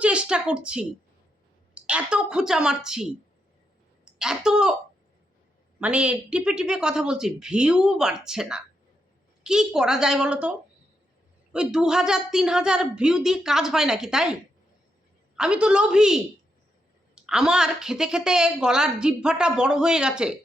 চেষ্টা করছি। এত খোঁচা মারছি। এত মানে টিপে টিপে কথা বলছি ভিউ বাড়ছে না। কি করা যায় বলো তো? ওই দু হাজার, তিন হাজার ভিউ দিয়ে কাজ হয় নাকি তাই? আমি তো লোভী। আমার খেতে খেতে গলার জিহ্বাটা বড় হয়ে গেছে।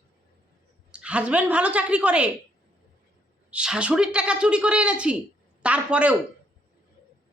হাজব্যান্ড ভালো চাকরি করে। শাশুড়ির টাকা চুরি করে এনেছি। তারপরেও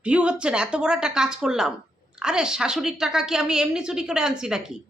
ভিউ হচ্ছে না। এত বড় একটা কাজ করলাম। আরে শাশুড়ির টাকা কি আমি এমনি চুরি করে আনছি নাকি?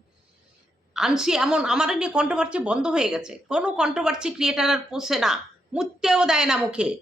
আনছি এমন আমার নিয়ে কন্ট্রোভার্সি বন্ধ হয়ে গেছে। কোনো কন্ট্রোভার্সি ক্রিয়েটার আর পোষে না, মুততেও দেয় না মুখে।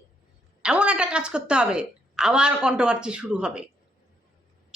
এমন একটা কাজ করতে হবে, আবার কন্ট্রোভার্সি শুরু হবে।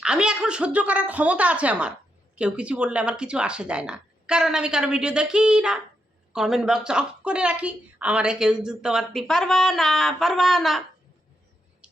আমি এখন সহ্য করার ক্ষমতা আছে আমার। কেউ কিছু বললে আমার কিছু আসে যায় না। কারণ আমি কারও ভিডিও দেখি না। কমেন্ট বক্স অফ করে রাখি। আমারে কেউ যুক্ত পারবা না পারবা না।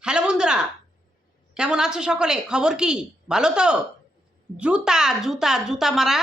হ্যালো বন্ধুরা কেমন আছো সকলে? খবর কি? ভালো তো? জুতা জুতা জুতা মারা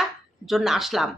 জন্য আসলাম।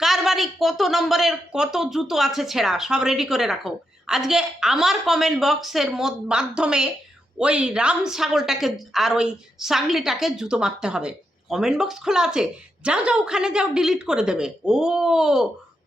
কার বাড়ি কত নম্বরের কত জুতো আছে ছেঁড়া, সব রেডি করে রাখো। আজকে আমার কমেন্ট বক্সের মাধ্যমে ওই রাম ছাগলটাকে আর ওই সাগলিটাকে জুতো মারতে হবে। কমেন্ট বক্স খোলা আছে? যাও যাও, ওখানে যাও ডিলিট করে দেবে। ও,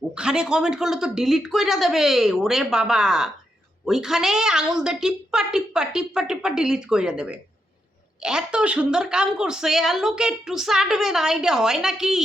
ওখানে কমেন্ট করলে তো ডিলিট করে দেবে। ওরে বাবা! ওইখানে আঙুল দিয়ে টিপ্পা টিপ্পা টিপ্পা টিপ্পা ডিলিট করে দেবে। এত সুন্দর কাম করছে আর লোকে একটু সাটবে না, এটা হয় নাকি?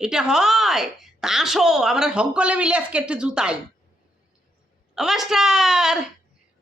এটা হয়। তা আসো, আমরা হংকলে মিলে আজকে একটু জুতাই। মাস্টার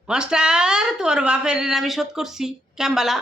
মাস্টার, তোমার বাপের আমি শোধ করছি। ক্যাম্বালা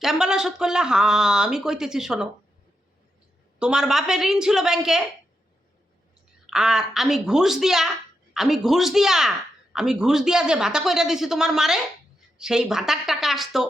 ক্যাম্বালা শোধ করলে হ্যাঁ আমি কইতেছি, শোনো। তোমার বাপের ঋণ ছিল ব্যাংকে, আর আমি ঘুষ দিয়া, আমি ঘুষ দিয়া, আমি ঘুষ দিয়া যে ভাতা কইরা দিছি তোমার মারে, সেই ভাতার টাকা আসতো।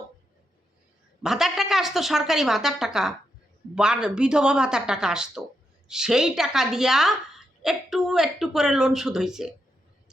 ভাতার টাকা আসতো, সরকারি ভাতার টাকা। বার- বিধবা ভাতার টাকা আসতো। সেই টাকা দিয়া একটু একটু করে লোন শোধ হয়েছে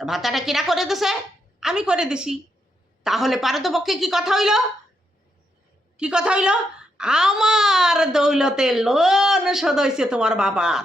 ভাতাটা কিনা করে দিছে? আমি করে দিছি। তাহলে পারতপক্ষে কি কথা হইল? কি কথা হইল? আমার দৌলতে লোন শোধ হয়েছে তোমার বাবার।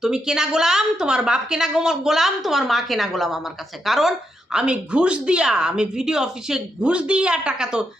তুমি কেনা গোলাম, তোমার বাপ কেনা গোলাম, তোমার মা কেনা গোলাম আমার কাছে। কারণ আমি ঘুষ দিয়া, আমি ভিডিও অফিসে ঘুষ দিয়া টাকা তো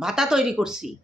ভাতা তৈরি করছি।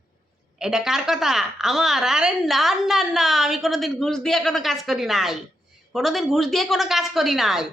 এটা কার কথা? আমার? আরে না না না, আমি কোনোদিন ঘুষ দিয়ে কোনো কাজ করি নাই। কোনোদিন ঘুষ দিয়ে কোনো কাজ করি নাই।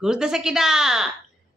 ঘুষ দেশে কিনা?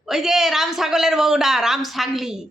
ওই যে রাম ছাগলের বউডা রাম ছাগলি।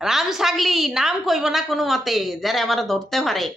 রাম ছাগলি, নাম কইব না কোনো মতে, যারা আমার ধরতে পারে।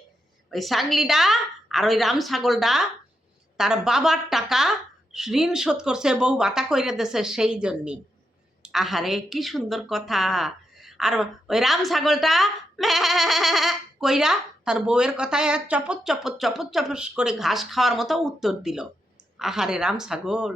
ওই ছাগলিটা আর ওই রাম ছাগলটা, তার বাবার টাকা ঋণ শোধ করছে, বউ বাতা কইরে দেছে সেই জন্যই আহারে, কি সুন্দর কথা। আর ওই রাম ছাগলটা কইরা তার বউয়ের কথায় চপত চপত চপত চপত করে ঘাস খাওয়ার মতো উত্তর দিল। আহারে রাম ছাগল,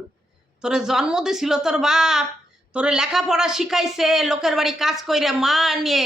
তোরে জন্ম দিছিল তোর বাপ, তোরে লেখাপড়া শিখাইছে, লোকের বাড়ি কাজ কইরে মা নিয়ে,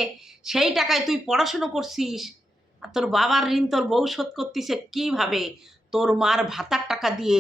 সেই টাকায় তুই পড়াশুনো করছিস। আর তোর বাবার ঋণ তোর বউ শোধ করতিছে কীভাবে? তোর মার ভাতার টাকা দিয়ে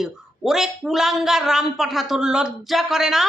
ওরে কুলাঙ্গার রাম পাঠা তোর লজ্জা করে না?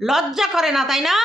লজ্জা করে না, তাই না?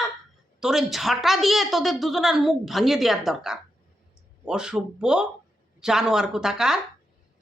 তোরে ঝটা দিয়ে তোদের দুজনের মুখ ভাঙিয়ে দেওয়ার দরকার। অসভ্য জানোয়ার কোথাকার?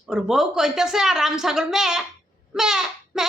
ওর বউ কইতেছে, আর রাম ছাগল, মে মে মে।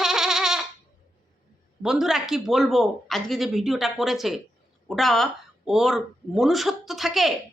বন্ধুরা, কি বলব? আজকে যে ভিডিওটা করেছে, ওটা ওর মনুষ্যত্ব থাকে।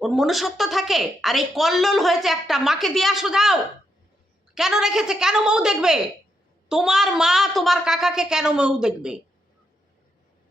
ওর মনুষ্যত্ব থাকে। আর এই কল্লোল হয়েছে একটা। মাকে দিয়ে আসো, যাও। কেন রেখেছে? কেন মৌ দেখবে? তোমার মা তোমার কাকাকে কেন মৌ দেখবে?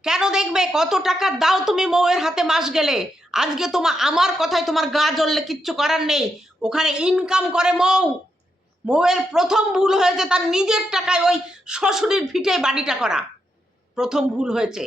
কেন দেখবে? কত টাকা দাও তুমি মৌয়ের হাতে মাস গেলে। আজকে তোমার আমার কথায় তোমার গা জ্বললে কিচ্ছু করার নেই। ওখানে ইনকাম করে মৌ। মৌয়ের প্রথম ভুল হয়েছে তার নিজের টাকায় ওই শ্বশুরের ভিটে বাড়িটা করা। প্রথম ভুল হয়েছে।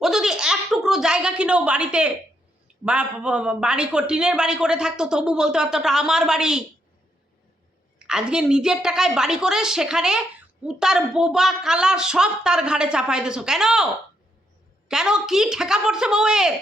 ও যদি এক টুকরো জায়গা কিনেও বাড়িতে বা বাড়ি টিনের বাড়ি করে থাকতো, তবু বলতে পারতো ওটা আমার বাড়ি। আজকে নিজের টাকায় বাড়ি করে সেখানে উতার বোবা কালার সব তার ঘাড়ে চাপাই দিছো কেন? কেন কি ঠেকা পড়ছে বউয়ের?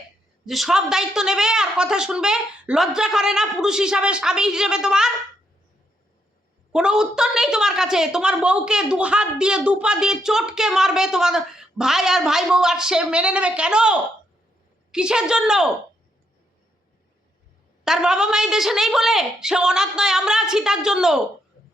যে সব দায়িত্ব নেবে আর কথা শুনবে, লজ্জা করে না পুরুষ হিসাবে, স্বামী হিসেবে তোমার? কোনো উত্তর নেই তোমার কাছে। তোমার বউকে দু হাত দিয়ে, দুপা দিয়ে চটকে মারবে তোমার ভাই আর ভাই বউ, আর সে মেনে নেবে কেন? কিসের জন্য? তার বাবা মা এই দেশে নেই বলে? সে অনাথ নয়, আমরা আছি তার জন্য।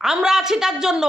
আমরা আছি তার জন্য।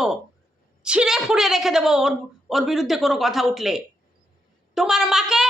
ছিঁড়ে ফুড়ে রেখে দেবো ওর ওর বিরুদ্ধে কোনো কথা উঠলে। তোমার মাকে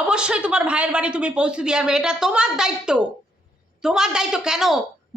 অবশ্যই তোমার ভাইয়ের বাড়ি তুমি পৌঁছে দিয়ে আসবে। এটা তোমার দায়িত্ব। তোমার দায়িত্ব কেন?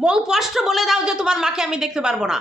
মৌ স্পষ্ট বলে দাও যে তোমার মাকে আমি দেখতে পারব না।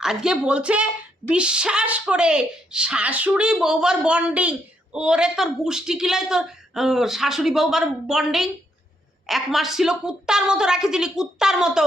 আজকে বলছে, বিশ্বাস করে শাশুড়ি বৌবার বন্ডিং ওরে তোর গুষ্টি কিলাই তোর শাশুড়ি বৌবার বন্ডিং এক মাস ছিল কুত্তার মতো রাখি রাখেছিলি কুত্তার মতো।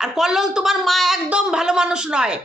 আর কল্লোল তোমার মা একদম ভালো মানুষ নয়।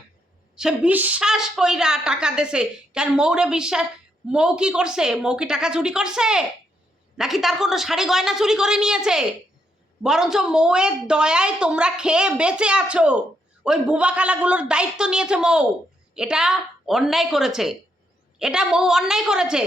সে বিশ্বাস কইরা টাকা দেশে কেন মৌরে বিশ্বাস মৌ কি করছে? মৌ কি টাকা চুরি করছে? নাকি তার কোনো শাড়ি গয়না চুরি করে নিয়েছে? বরঞ্চ মৌয়ের দয়ায় তোমরা খেয়ে বেঁচে আছো। ওই বুবা কালাগুলোর দায়িত্ব নিয়েছে মৌ। এটা অন্যায় করেছে। এটা মৌ অন্যায় করেছে।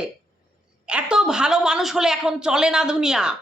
এত ভালো মানুষ হলে এখন চলে না দুনিয়া।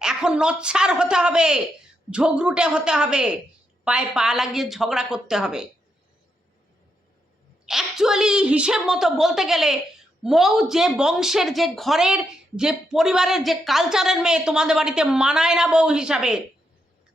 এখন নচ্ছার হতে হবে, ঝগড়ুটে হতে হবে, পায়ে পা লাগিয়ে ঝগড়া করতে হবে। অ্যাকচুয়ালি হিসেব মতো বলতে গেলে মৌ যে বংশের, যে ঘরের, যে পরিবারের, যে কালচারের মেয়ে তোমাদের বাড়িতে মানায় না বউ হিসাবে।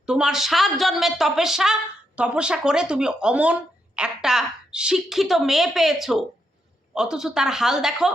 তোমার সাত জন্মের তপস্যা তপস্যা করে তুমি অমন একটা শিক্ষিত মেয়ে পেয়েছ। অথচ তার হাল দেখো,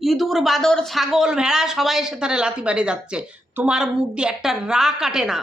ইঁদুর, বাদর, ছাগল, ভেড়া সবাই এসে তারে লাথি মারে যাচ্ছে। তোমার মুখ দিয়ে একটা রা কাটে না।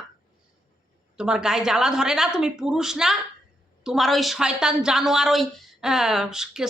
তোমার গায়ে জ্বালা ধরে না, তুমি পুরুষ না। তোমার ওই শয়তান জানোয়ার, ওই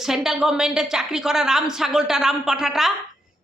সেন্ট্রাল গভর্নমেন্টের চাকরি করা রাম ছাগলটা, রাম পাঠাটা,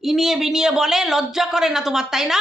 ইনিয়ে বিনিয়ে বলে, লজ্জা করে না তোমার, তাই না?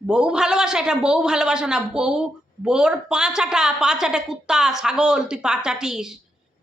বউ ভালোবাসা, এটা বউ ভালোবাসা না, বউ, বউর পাঁচাটা, পাঁচাটে কুত্তা, ছাগল, তুই পাঁচাটিস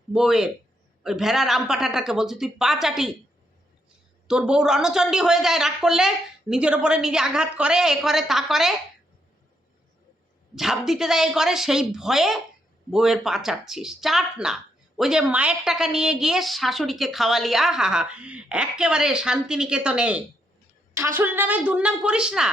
বউয়ের। ওই ভেড়া রাম পাঠাটাকে বলছি, তুই পাঁচাটি। তোর বউ রণচণ্ডী হয়ে যায় রাগ করলে, নিজের ওপরে নিজে আঘাত করে, এ করে, তা করে, ঝাঁপ দিতে যায় এ করে, সেই ভয়ে বউয়ের পা চাটছিস, চাট না। ওই যে মায়ের টাকা নিয়ে গিয়ে শাশুড়িকে খাওয়ালি আহা হা একেবারে শান্তিনিকেতনে। শাশুড়ির নামে দুর্নাম করিস না।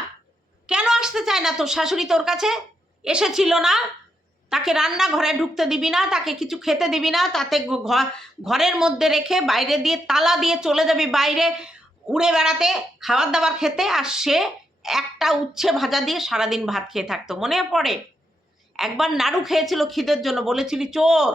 কেন আসতে চায় না তোর শাশুড়ি তোর কাছে? এসেছিল না। তাকে রান্নাঘরে ঢুকতে দিবি না, তাকে কিছু খেতে দিবি না, তাতে ঘরের মধ্যে রেখে বাইরে দিয়ে তালা দিয়ে চলে যাবি বাইরে, উড়ে বেড়াতে খাবার দাবার খেতে, আর সে একটা উচ্ছে ভাজা দিয়ে সারাদিন ভাত খেয়ে থাকতো। মনে পড়ে? একবার নাড়ু খেয়েছিল খিদের জন্য, বলেছিলি, চোর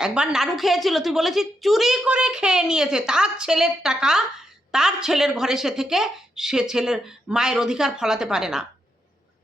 একবার নাড়ু খেয়েছিল, তুই বলেছিস, চুরি করে খেয়ে নিয়েছে, তার ছেলের টাকা, তার ছেলের ঘরে সে থেকে সে ছেলের মায়ের অধিকার ফলাতে পারে না।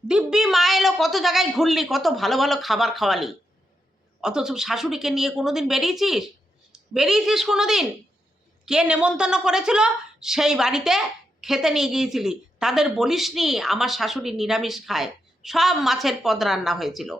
দিব্যি মা এলো, কত জায়গায় ঘুরলি, কত ভালো ভালো খাবার খাওয়ালি। অথচ শাশুড়িকে নিয়ে কোনোদিন বেরিয়েছিস? বেরিয়েছিস কোনোদিন? কে নেমন্তন্ন করেছিল? সেই বাড়িতে খেতে নিয়ে গিয়েছিলি। তাদের বলিসনি আমার শাশুড়ি নিরামিষ খায়। সব মাছের পদ রান্না হয়েছিল।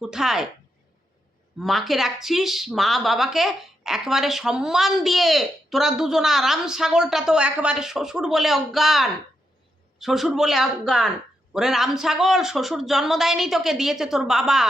কোথায়? মাকে রাখছিস মা বাবাকে একেবারে সম্মান দিয়ে তোরা দুজনা রাম ছাগলটা তো একেবারে শ্বশুর বলে অজ্ঞান। শ্বশুর বলে অজ্ঞান। ওরে রাম ছাগল শ্বশুর জন্ম দেয়নি তোকে, দিয়েছে তোর বাবা।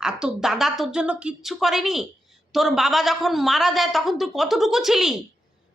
আর তোর দাদা তোর জন্য কিচ্ছু করেনি। তোর বাবা যখন মারা যায় তখন তুই কতটুকু ছিলি?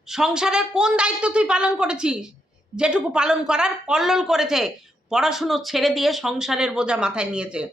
সংসারের কোন দায়িত্ব তুই পালন করেছিস? যেটুকু পালন করার কল্লোল করেছে, পড়াশুনো ছেড়ে দিয়ে সংসারের বোঝা মাথায় নিয়েছে।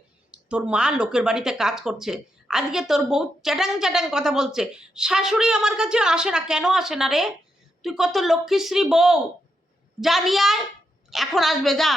তোর মা লোকের বাড়িতে কাজ করছে আজকে তোর বউ চ্যাটাং চ্যাটাং কথা বলছে। শাশুড়ি আমার কাছে আসে না, কেন আসে না রে? তুই কত লক্ষ্মীশ্রী বউ। যা নিয়ে আয়, এখন আসবে, যা।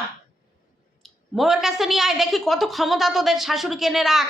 বউয়ের কাছে নিয়ে আয়, দেখি কত ক্ষমতা তোদের শাশুড়ি কেনে রাখ।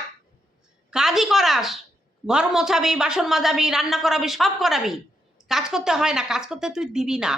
কাজই করাস, ঘর মোছাবি, বাসন মাজাবি, রান্না করাবি, সব করাবি। কাজ করতে হয় না, কাজ করতে তুই দিবি না।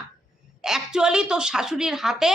অ্যাকচুয়ালি তোর শাশুড়ির হাতে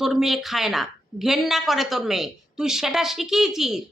তোর মেয়ে খায় না, ঘেন্না করে তোর মেয়ে। তুই সেটা শিখিয়েছিস।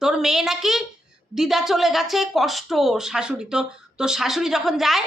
তোর মেয়ে নাকি দিদা চলে গেছে, কষ্ট শাশুড়ি। তোর তোর শাশুড়ি যখন যায়,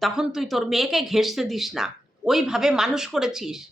তখন তুই তোর মেয়েকে ঘেঁষতে দিস না। ওইভাবে মানুষ করেছিস।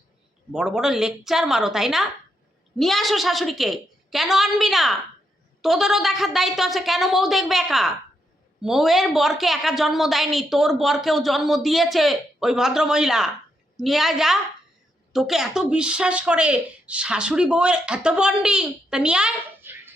বড় বড় লেকচার মারো, তাই না? নিয়ে আসো শাশুড়িকে। কেন আনবি না? তোদেরও দেখার দায়িত্ব আছে। কেন বউ দেখবে একা? মৌয়ের বরকে একা জন্ম দেয়নি, তোর বরকেও জন্ম দিয়েছে ওই ভদ্রমহিলা। নিয়ে যা। তোকে এত বিশ্বাস করে শাশুড়ি বউয়ের এত বন্ডিং তা নিয়ে আয়।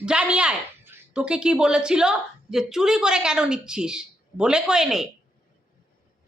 নিয়ে আয়, তোকে কি বলেছিল যে চুরি করে কেন নিচ্ছিস? বলে কয়ে নে।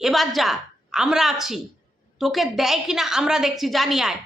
এবার যা, আমরা আছি। তোকে দেয় কিনা আমরা দেখছি নিয়ে আয়।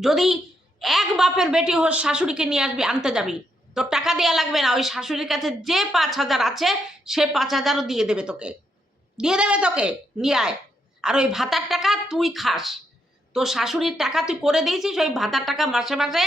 যদি এক বাপের বেটি হোস, শাশুড়িকে নিয়ে আসবি, আনতে যাবি। তোর টাকা দেওয়া লাগবে না, ওই শাশুড়ির কাছে যে পাঁচ হাজার আছে, সে পাঁচ হাজারও দিয়ে দেবে তোকে। দিয়ে দেবে তোকে, নিয়ে আয়। আর ওই ভাতার টাকা তুই খাস। তোর শাশুড়ির টাকা তুই করে দিয়েছিস, ওই ভাতার টাকা মাসে মাসে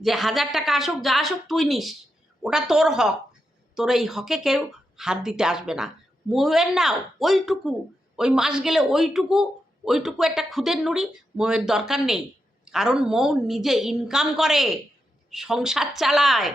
যে হাজার টাকা আসুক, যা আসুক, তুই নিস। ওটা তোর হক। তোর এই হকে কেউ হাত দিতে আসবে না। মৌয়ের না ওইটুকু, ওই মাস গেলে ওইটুকু ওইটুকু একটা খুদের নুড়ি মৌয়ের দরকার নেই। কারণ মৌ নিজে ইনকাম করে, সংসার চালায়,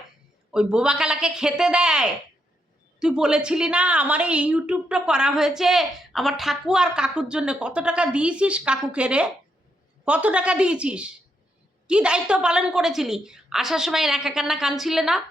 ওই বোবাকালাকে খেতে দেয়। তুই বলেছিলি না, আমার এই ইউটিউবটা করা হয়েছে, আমার ঠাকু আর কাকুর জন্য। কত টাকা দিয়েছিস কাকুকে রে? কত টাকা দিয়েছিস? কি দায়িত্ব পালন করেছিলি? আসার সময় একা কান্না কানছিলে না?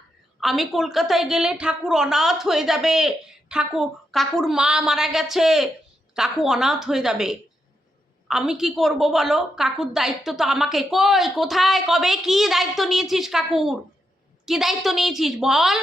আমি কলকাতায় গেলে ঠাকুর অনাথ হয়ে যাবে। ঠাকুর, কাকুর মা মারা গেছে। কাকু অনাথ হয়ে যাবে। আমি কি করব বলো? কাকুর দায়িত্ব তো আমাকে। কই, কোথায়, কবে কি দায়িত্ব নিয়েছিস কাকুর? কি দায়িত্ব নিয়েছিস বল?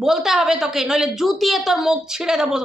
বলতে হবে তোকে, নইলে জুতিয়ে তোর মুখ ছিঁড়ে দেবো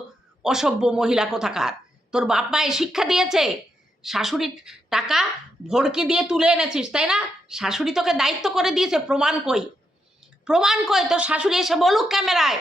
অসভ্য মহিলা কোথাকার। তোর বাপ মায়ের শিক্ষা দিয়েছে। শাশুড়ির টাকা ভড়কে দিয়ে তুলে এনেছিস, তাই না? শাশুড়ি তোকে দায়িত্ব করে দিয়েছে, প্রমাণ কই? প্রমাণ কই? তোর শাশুড়ি এসে বলুক ক্যামেরায়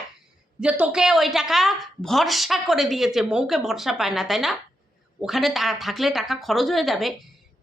যে তোকে ওই টাকা ভরসা করে দিয়েছে মৌকে ভরসা পায় না, তাই না? ওখানে থাকলে টাকা খরচ হয়ে যাবে।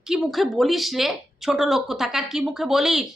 কি মুখে বলিস রে? ছোট লোক কোথাকার, কি মুখে বলিস?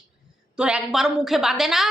তোর একবারও মুখে বাঁধে না?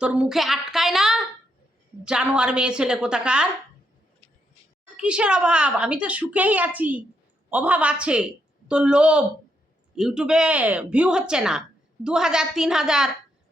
তোর মুখে আটকায় না? জানোয়ার মেয়ে ছেলে কোথাকার? কিসের অভাব? আমি তো সুখেই আছি। অভাব আছে। তোর লোভ। ইউটিউবে ভিউ হচ্ছে না। দু হাজার, তিন হাজার।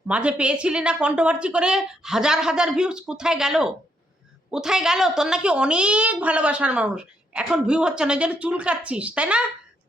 মাঝে পেয়েছিলি না কন্ট্রোভার্সি করে? হাজার হাজার ভিউজ কোথায় গেল? কোথায় গেল? তোর নাকি অনেক ভালোবাসার মানুষ। এখন ভিউ হচ্ছে না, ওই জন্য চুলকাচ্ছিস তাই না?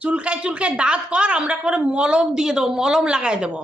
চুলকায় চুলকায় দাঁত কর, আমরা করে মলম দিয়ে দেবো, মলম লাগাই দেবো।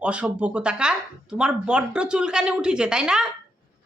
অসভ্য কোথাকার তোমার বড্ড চুলকানি উঠেছে, তাই না?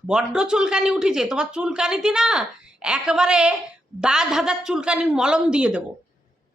বড্ড চুলকানি উঠেছে, তোমার চুলকানিতে না একেবারে দাঁত, হাজার চুলকানির মলম দিয়ে দেবো।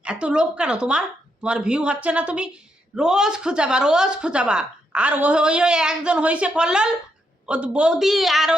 এত লোভ কেন তোমার? তোমার ভিউ হচ্ছে না তুমি? রোজ খোঁজাবা রোজ খোঁজাবা। আর ওই ওই একজন হয়েছে কল্লোল। ও বৌদি আর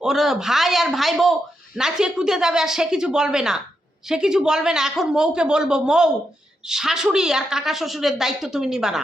ওর ভাই আর ভাই বউ নাচিয়ে কুদে যাবে আর সে কিছু বলবে না। সে কিছু বলবে না। এখন মৌকে বলব, মৌ, শাশুড়ি আর কাকা শ্বশুরের দায়িত্ব তুমি নিবা না।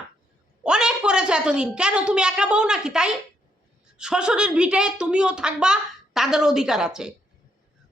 অনেক করেছে এতদিন। কেন? তুমি একা বউ নাকি তাই? শ্বশুরের ভিটে তুমিও থাকবা, তাদের অধিকার আছে।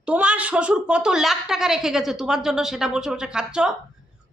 তোমার শ্বশুর কত লাখ টাকা রেখে গেছে? তোমার জন্য সেটা বসে বসে খাচ্ছ?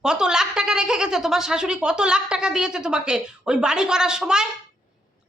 কত লাখ টাকা রেখে গেছে? তোমার শাশুড়ি কত লাখ টাকা দিয়েছে তোমাকে? ওই বাড়ি করার সময়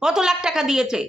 কত লাখ টাকা দিয়েছে?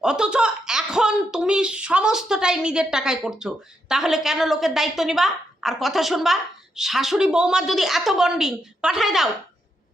অথচ এখন তুমি সমস্তটাই নিজের টাকায় করছ। তাহলে কেন লোকের দায়িত্ব নিবা? আর কথা শুনবা? শাশুড়ি বৌমার যদি এত বন্ডিং পাঠায় দাও।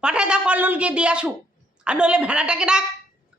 পাঠায় দাও, কল্লোল গিয়ে দিয়ে আসুক। আর নইলে ভেড়াটাকে ডাক।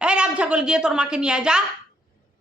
এই রাম ছাগল, গিয়ে তোর মাকে নিয়ে যা।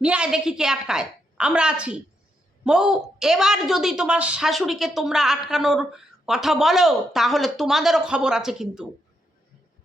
নিয়ে আয়, দেখি কে আটকায়। আমরা আছি। বউ, এবার যদি তোমার শাশুড়িকে তোমরা আটকানোর কথা বলো, তাহলে তোমাদেরও খবর আছে কিন্তু।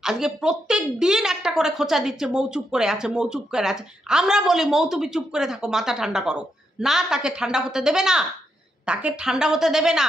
আজকে প্রত্যেক দিন একটা করে খোঁচা দিচ্ছে, মৌ চুপ করে আছে, মৌ চুপ করে আছে। আমরা বলি, মৌ তুমি চুপ করে থাকো, মাথা ঠান্ডা করো। না, তাকে ঠান্ডা হতে দেবে না। তাকে ঠান্ডা হতে দেবে না।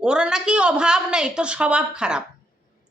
ওর নাকি অভাব নেই, তোর স্বভাব খারাপ।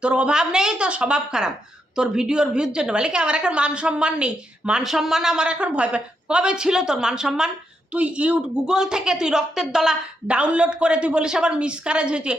তোর অভাব নেই, তোর স্বভাব খারাপ। তোর ভিডিওর ভিউর জন্য, বলে কি, আমার এখন মান সম্মান নেই। মান সম্মান আমার এখন ভয় পায়, কবে ছিল তোর মান সম্মান? তুই ইউ গুগল থেকে তুই রক্তের দলা ডাউনলোড করে তুই বলিস আবার মিসকারেজ হয়েছে।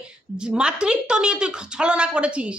মাতৃত্ব নিয়ে তুই ছলনা করেছিস।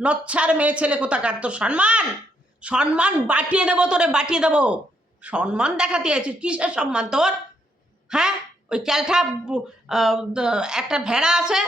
নচ্ছার মেয়ে ছেলে কোথাকার? তোর সম্মান? সম্মান বাটিয়ে দেবো তোরে, বাটিয়ে দেবো। সম্মান দেখাতে আছিস কিসের সম্মান তোর? হ্যাঁ? ওই ক্যালঠা একটা ভেড়া আছে।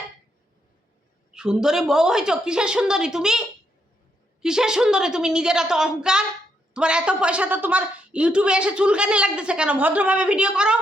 সুন্দরী বউ হয়েছ? কিসের সুন্দরী তুমি? কিসের সুন্দরী তুমি? নিজের এত অহংকার? তোমার এত পয়সা তো তোমার ইউটিউবে এসে চুলকানি লাগতেছে কেন? ভদ্রভাবে ভিডিও করো।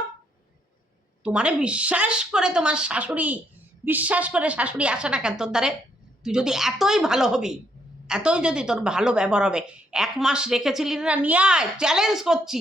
তোমারে বিশ্বাস করে তোমার শাশুড়ি, বিশ্বাস করে শাশুড়ি আসে না কেন তোর দ্বারে? তুই যদি এতই ভালো হবি, এতই যদি তোর ভালো ব্যবহার হবে, এক মাস রেখেছিলি না, নিয়ে আয় চ্যালেঞ্জ করছি।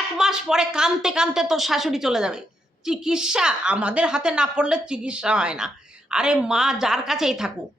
এক মাস পরে কানতে কানতে তোর শাশুড়ি চলে যাবে। চিকিৎসা আমাদের হাতে না পড়লে চিকিৎসা হয় না। আরে মা, যার কাছেই থাকুক,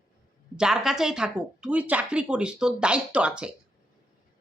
যার কাছেই থাকুক, তুই চাকরি করিস, তোর দায়িত্ব আছে।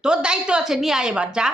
তোর দায়িত্ব আছে, নিয়ে আয় এবার, যা।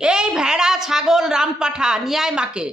এই ভেড়া, ছাগল, রাম পাঠা, নিয়ে আয় মাকে,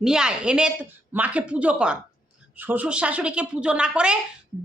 নিয়ে আয়, এনে মাকে পুজো কর। শ্বশুর শাশুড়িকে পুজো না করে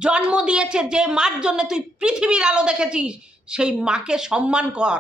জন্ম দিয়েছে যে মার জন্য তুই পৃথিবীর আলো দেখেছিস, সেই মাকে সম্মান কর।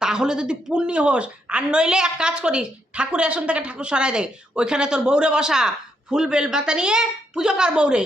তাহলে যদি পুণ্যি হোস, আর নইলে এক কাজ করিস, ঠাকুরের আসন থেকে ঠাকুর সরাই দে। ওইখানে তোর বৌরে বসা, ফুল বেল পাতা নিয়ে পুজো কর বৌরে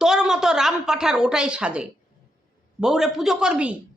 তোর মতো রাম পাঠার ওটাই সাজে। বৌরে পুজো করবি?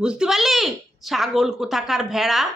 বুঝতে পারলি? ছাগল কোথাকার ভেড়া?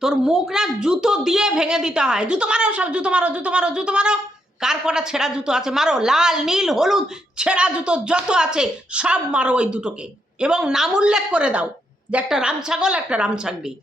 তোর মুখ না জুতো দিয়ে ভেঙে দিতে হয়। জুতো মারো সব, জুতো মারো জুতো মারো জুতো মারো। কার কটা ছেঁড়া জুতো আছে মারো। লাল, নীল, হলুদ ছেঁড়া জুতো যত আছে সব মারো ওই দুটোকে। এবং নাম উল্লেখ করে দাও যে একটা রাম ছাগল, একটা রাম ছাগলি।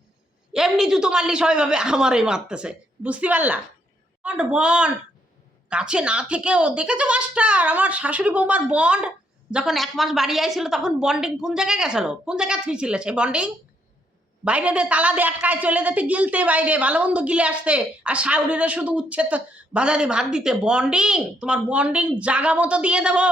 এমনি জুতো মারলি সবাই ভাবে, আমারই মারতেছে। বুঝতে পারলা? Bond bond. কাছে না থেকেও, দেখেছ মাস্টার? আমার শাশুড়ি বৌমার বন্ড। যখন এক মাস বাড়ি আইছিল তখন বন্ডিং কোন জায়গায় গেছিল? কোন জায়গায় থুইছিল সেই বন্ডিং বাইরে দিয়ে তালা দিয়ে আটকায় চলে যেতে, গিলতে বাইরে, ভালো মন্দ গিলে আসতে। আর শাউরিরে শুধু উচ্ছেদ, বাজারে ভাত দিতে। বন্ডিং তোমার বন্ডিং জাগা মতো দিয়ে দেবো।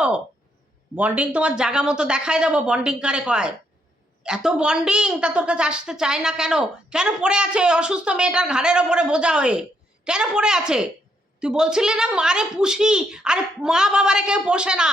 বন্ডিং তোমার জাগা মতো দেখাই দেবো বন্ডিং কারে কয়? এত বন্ডিং তা তোর কাছে আসতে চায় না কেন? কেন পড়ে আছে অসুস্থ মেয়েটার ঘাড়ের ওপরে বোঝা হয়ে? কেন পড়ে আছে? তুই বলছিলি না মারে পুষি, আর মা বাবারে কেউ পোষে না।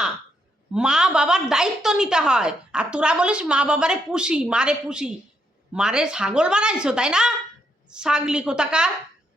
মা বাবার দায়িত্ব নিতে হয়। আর তোরা বলিস মা বাবারে পুষি, মারে পুষি। মারে ছাগল বানাইছো, তাই না? ছাগলি কোথাকার?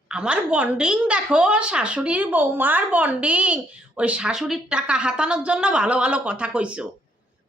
আমার বন্ডিং দেখো, শাশুড়ির বৌমার বন্ডিং ওই শাশুড়ির টাকা হাতানোর জন্য ভালো ভালো কথা কইছো।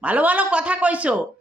ভালো ভালো কথা কইছো।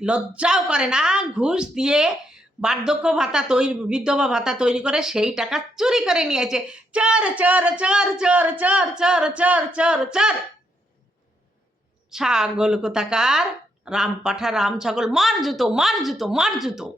লজ্জাও করে না, ঘুষ দিয়ে বার্ধক্য ভাতা তৈরি, বিধবা ভাতা তৈরি করে সেই টাকা চুরি করে নিয়েছে। চর চর চর চর চর চর চর চর চর। ছাগল কোথাকার? রাম পাঠা, রাম ছাগল, মার জুতো মার জুতো মার জুতো।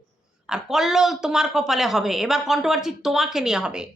আর কল্লোল তোমার কপালে হবে। এবার কন্ট্রোভার্সি তোমাকে নিয়ে হবে।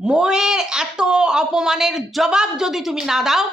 মোয়ের এত অপমানের জবাব যদি তুমি না দাও,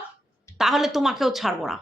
তাহলে তোমাকেও ছাড়বো না।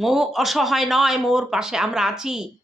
মৌ অসহায় নয় মোর পাশে আমরা আছি।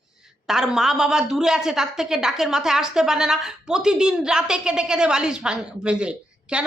তার মা বাবা দূরে আছে, তার থেকে ডাকের মাথায় আসতে পারে না। প্রতিদিন রাতে কেঁদে কেঁদে বালিশ ভেজে। কেন?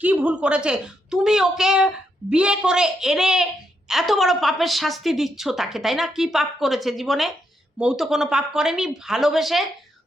কি ভুল করেছে? তুমি ওকে বিয়ে করে এনে এত বড় পাপের শাস্তি দিচ্ছ তাকে, তাই না? কি পাপ করেছে জীবনে? মৌ তো কোনো পাপ করেনি, ভালোবেসে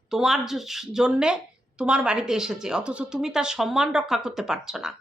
তোমার জন্যে তোমার বাড়িতে এসেছে, অথচ তুমি তার সম্মান রক্ষা করতে পারছ না।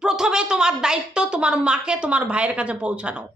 প্রথমে তোমার দায়িত্ব তোমার মাকে, তোমার ভাইয়ের কাছে পৌঁছানো।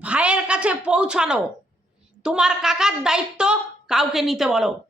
ভাইয়ের কাছে পৌঁছানো। তোমার কাকার দায়িত্ব কাউকে নিতে বলো।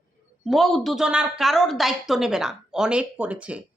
মৌ দুজনার কারোর দায়িত্ব নেবে না। অনেক করেছে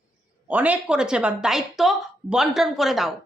অনেক করেছে বা দায়িত্ব বন্টন করে দাও।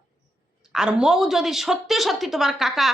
আর মৌ যদি সত্যি সত্যি তোমার কাকা,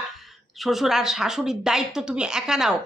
শ্বশুর আর শাশুড়ির দায়িত্ব তুমি একা নাও,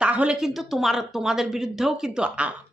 তাহলে কিন্তু তোমার, তোমাদের বিরুদ্ধেও কিন্তু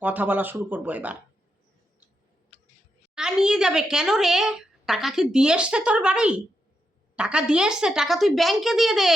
কথা বলা শুরু করব এবার। না নিয়ে যাবে কেন রে? টাকা কি দিয়ে এসছে তোর বাড়ি? টাকা দিয়ে এসছে, টাকা তুই ব্যাংকে দিয়ে দে।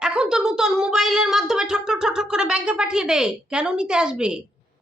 এখন তো নতুন মোবাইলের মাধ্যমে ঠক ঠক ঠক করে ব্যাংকে পাঠিয়ে দে, কেন নিতে আসবে?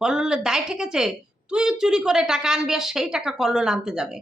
কল্লোলের দায় ঠেকেছে, তুই চুরি করে টাকা আনবি আর সেই টাকা কল্লোল আনতে যাবে।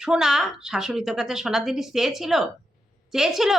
সোনা, শাশুড়ি তোর কাছে সোনা জিনিস চেয়েছিল? চেয়েছিল?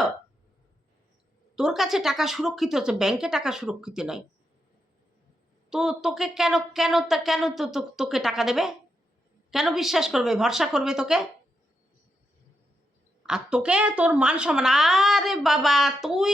তোর কাছে টাকা সুরক্ষিত হচ্ছে ব্যাংকে টাকা সুরক্ষিত নয় তো তোকে কেন কেন তা, কেন তো তোকে টাকা দেবে? কেন বিশ্বাস করবে, ভরসা করবে তোকে? আর তোকে তোর মান সম্মান, আরে বাবা, তুই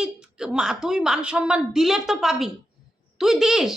তুই মান সম্মান দিলে তো পাবি। তুই দিস।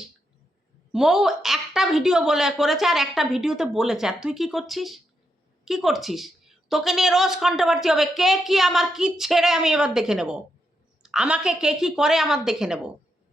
মৌ একটা ভিডিও বলে করেছে আর একটা ভিডিওতে বলেছে। আর তুই কি করছিস? কি করছিস? তোকে নিয়ে রোজ কন্ট্রোভার্সি হবে। কে কি আমার কি ছেড়ে আমি এবার দেখে নেব? আমাকে কে কি করে আমার দেখে নেব?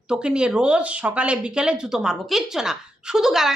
তোকে নিয়ে রোজ সকালে, বিকেলে জুতো মারবো। কিচ্ছু না। শুধু গালা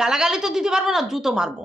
গালাগালি তো দিতে পারব না, জুতো মারবো।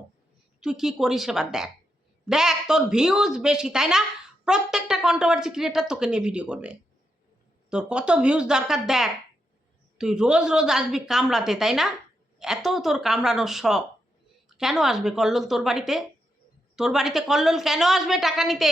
তুই কি করিস এবার দেখ। দেখ, তোর ভিউজ বেশি, তাই না? প্রত্যেকটা কন্ট্রোভার্সি ক্রিয়েটার তোকে নিয়ে ভিডিও করবে। তোর কত ভিউজ দরকার দেখ। তুই রোজ রোজ আসবি কামড়াতে, তাই না? এত তোর কামড়ানোর শখ। কেন আসবে কল্লোল তোর বাড়িতে? তোর বাড়িতে কল্লোল কেন আসবে টাকা নিতে?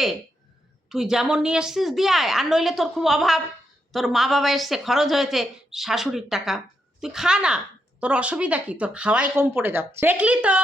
তুই যেমন নিয়ে এসছিস দিয়ায়, আর নইলে তোর খুব অভাব। তোর মা বাবা এসছে, খরচ হয়েছে, শাশুড়ির টাকা। তুই খা না, তোর অসুবিধা কি? তোর খাওয়াই কম পড়ে যাচ্ছে। দেখলি তো,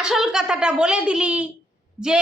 আসল কথাটা বলে দিলি যে,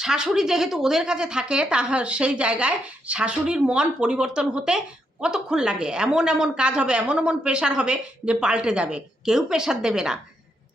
শাশুড়ি যেহেতু ওদের কাছে থাকে তা সেই জায়গায় শাশুড়ির মন পরিবর্তন হতে কতক্ষণ লাগে? এমন এমন কাজ হবে, এমন এমন প্রেশার হবে যে পাল্টে যাবে। কেউ প্রেশার দেবে না।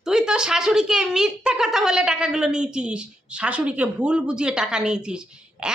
তুই তো শাশুড়িকে মিথ্যা কথা বলে টাকাগুলো নিয়েছিস। শাশুড়িকে ভুল বুঝিয়ে টাকা নিয়েছিস।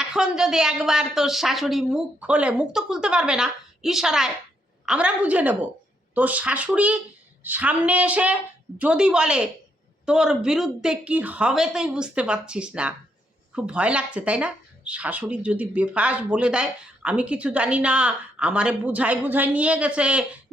এখন যদি একবার তোর শাশুড়ি মুখ খোলে, মুখ তো খুলতে পারবে না, ইশারায়, আমরা বুঝে নেব। তোর শাশুড়ি সামনে এসে যদি বলে, তোর বিরুদ্ধে কি হবে তুই বুঝতে পারছিস না। খুব ভয় লাগছে, তাই না? শাশুড়ি যদি বেফাস বলে দেয়, আমি কিছু জানি না, আমারে বুঝাই বুঝাই নিয়ে গেছে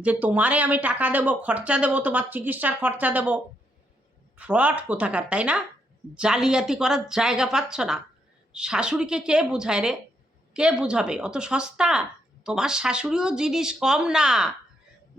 যে তোমারে আমি টাকা দেব, খরচা দেব, তোমার চিকিৎসার খরচা দেব। ফ্রড কোথাকার, তাই না? জালিয়াতি করার জায়গা পাচ্ছ না। শাশুড়িকে কে বুঝায় রে? কে বুঝাবে? অত সস্তা? তোমার শাশুড়িও জিনিস কম না।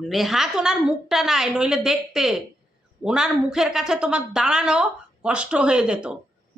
নেহাত ওনার মুখটা নাই, নইলে দেখতে। ওনার মুখের কাছে তোমার দাঁড়ানো কষ্ট হয়ে যেত।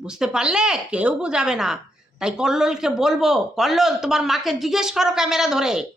বুঝতে পারলে? কেউ বোঝাবে না। তাই কল্লোলকে বলব, কল্লোল, তোমার মাকে জিজ্ঞেস করো ক্যামেরা ধরে।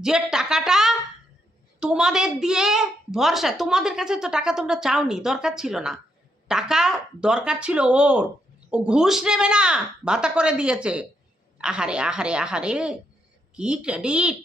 যে টাকাটা তোমাদের দিয়ে ভরসা, তোমাদের কাছে তো টাকা তোমরা চাওনি, দরকার ছিল না। টাকা দরকার ছিল ওর, ও ঘুষ নেবে না, ভাতা করে দিয়েছে। আহারে আহারে আহারে, কি ক্রেডিট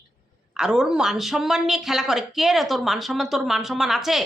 আর ওর মান সম্মান নিয়ে খেলা করে। কে রে তোর মান সম্মান, তোর মান সম্মান আছে?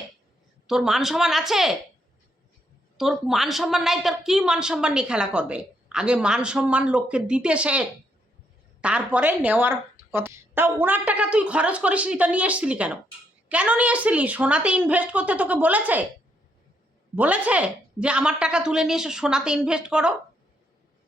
তোর মান সম্মান আছে? তোর মান সম্মান নাই, তোর কি মান সম্মান নিয়ে খেলা করবে? আগে মান সম্মান লোককে দিতে শেখ। তারপরে নেওয়ার কথা। তা ওনার টাকা তুই খরচ করিসনি, তা নিয়ে এসছিলি কেন? কেন নিয়ে এসছিলি? সোনাতে ইনভেস্ট করতে তোকে বলেছে? বলেছে যে আমার টাকা তুলে নিয়ে এসে সোনাতে ইনভেস্ট করো।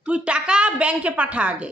তুই টাকা ব্যাংকে পাঠা আগে।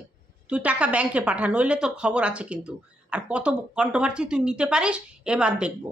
তুই টাকা ব্যাংকে পাঠা, নইলে তোর খবর আছে কিন্তু। আর কত কন্ট্রোভার্সি তুই নিতে পারিস, এবার দেখব।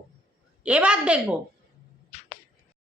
এবার দেখব।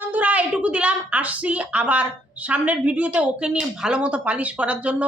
বন্ধুরা, এটুকু দিলাম। আসছি আবার সামনের ভিডিওতে ওকে নিয়ে ভালো মতো পালিশ করার জন্য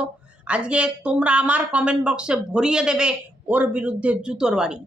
আজকে তোমরা আমার কমেন্ট বক্সে ভরিয়ে দেবে ওর বিরুদ্ধে জুতোর বাড়ি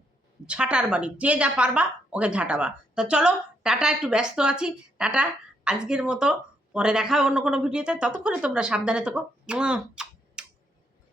ঝাঁটার বাড়ি, যে যা পারবা ওকে ঝাঁটাবা। তো চলো, টাটা, একটু ব্যস্ত আছি। টাটা, আজকের মতো। পরে দেখা অন্য কোনো ভিডিওতে। ততক্ষণে তোমরা সাবধানে থেকো।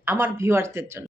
আমার ভিউয়ার্সদের জন্য।